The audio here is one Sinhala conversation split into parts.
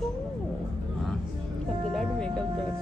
Oh. Huh? Abdullah makeup job.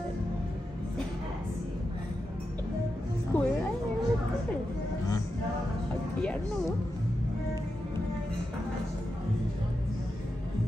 Square I never Huh? Appeared no.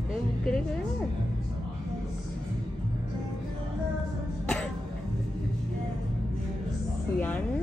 Then kere kere. Sian.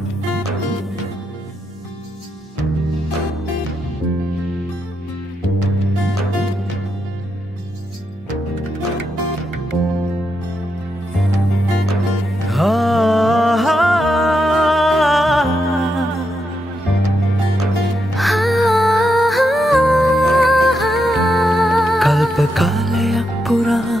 කල්ප කාලයක් පුරා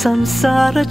සංසාරචාරිකා.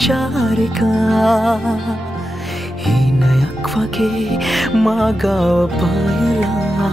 හීනයක් වගේ මාගාව පායලා.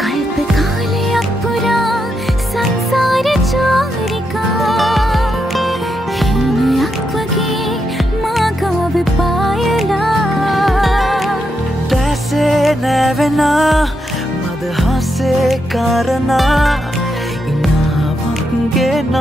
කල්ප කාලයක් පුරා සංසාර චාරිකා හිනයක් වගේ මාගාව පායලා. දැසේ නැවෙන මදහසේ කරනා ඉනාවක්ගෙන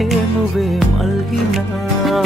එමුවේ මල්හිනා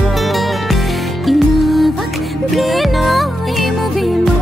ඉනාවක් ගේනා එමුවේ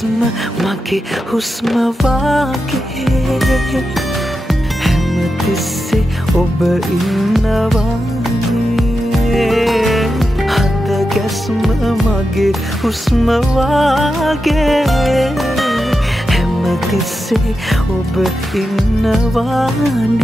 කැස්ම මගේ හුස්මවාගේ හැමතිස්සේ ඔබ ඉන්නවානේ. හද කැස්ම මගේ හුස්මවාගේ හැමතිස්සේ ඔබ ඉන්නවානේ.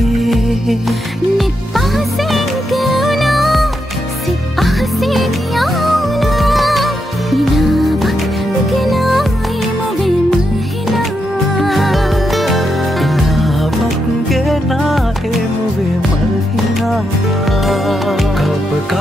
නිපාසෙන්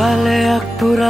ಕಾಲೆಯಪುರ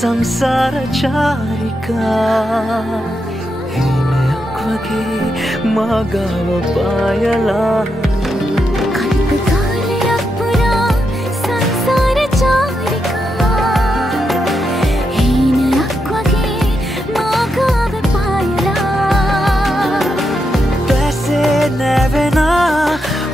ಸಂಸಾರ ಚಾರಿಕ ಹಿಮೆ ಅಕ್ವಗೆ ಮಗವ ಪಾಯಲ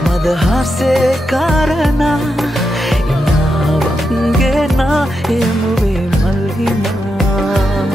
ಮದಹಾಸೆ ಕಾರಣ يا مبين الإيمان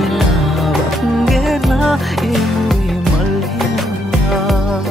يا بنجنا يا مبين الإيمان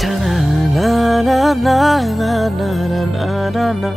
تنا نا نا نا نا نا نا نا